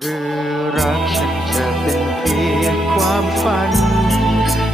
หรือรักฉันจะเป็นเพียงความฝัน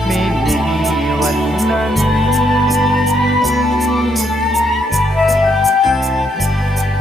ไม่มีวันนั้น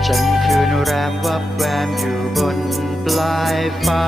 ฉันคืนแรมวับแวมอยู่บนปลายฟ้า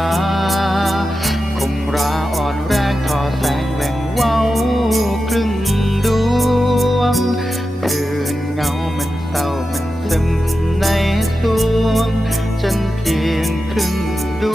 คงราอ่อน มันซึมในสวง ฉันเพียงครึ่งด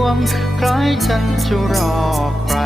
วงใคล้ายฉันจะรอใคร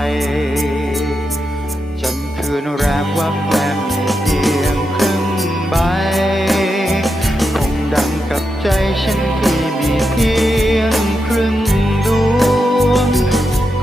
ฉันคืนแรมวับแวมมีเพียงครึ่งใบ คงดังกับใจฉันที่มีเพียงครึ่งดวง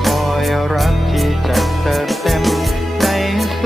คอยรับที่จะเติมเต็มในส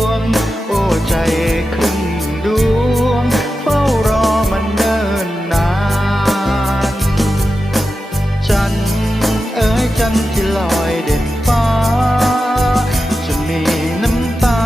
วง โอ้ใจครึ่ง เอ๋ยจันทร์ที่ลอยเด่นฟ้าจะมีน้ำตา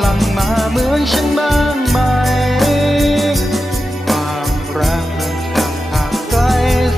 หลั่งมาเหมือนฉันบ้างไหม ความรักมันช่างห่างไกล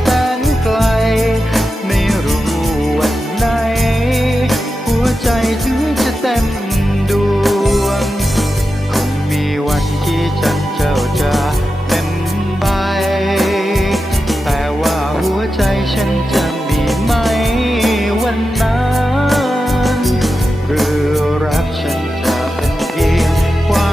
แสนไกล ไม่รู้วันไหน หัวใจถึงจะเต็มดวง คงมีวันที่จันเจ้าจะ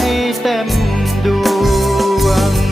ให้เต็มดวง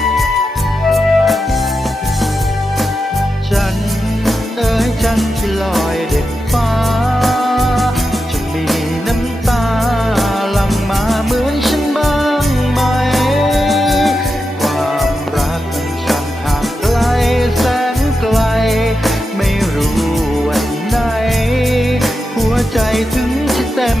ถึงจะเต็ม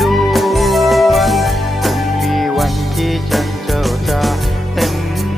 ดวงคงมีวันที่ฉันเจ้าจะเต็ม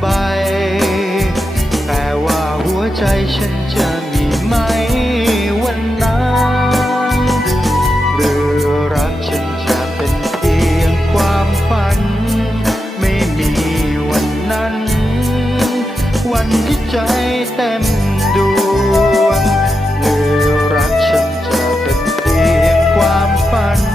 ใบ แต่ว่าหัวใจฉันจะ